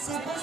Super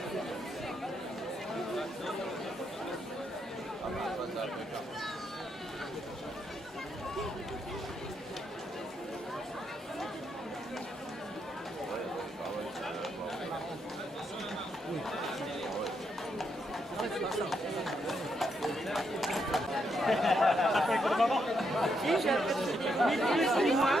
Si, j'ai un moins.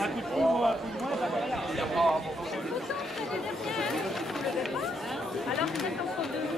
Un coup de ou un coup de rien. Alors peut-être entre deux.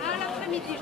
À l'après-midi.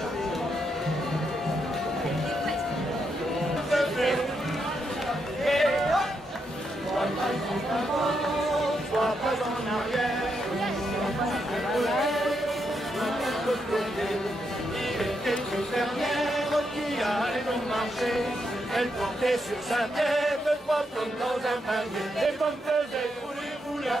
Sa tête trois pommes dans un panier. Les pommes faisaient rouler, roula,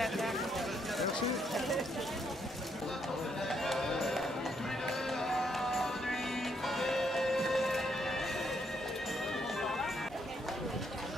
Merci.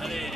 Allez.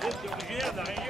C'est originaire de la région.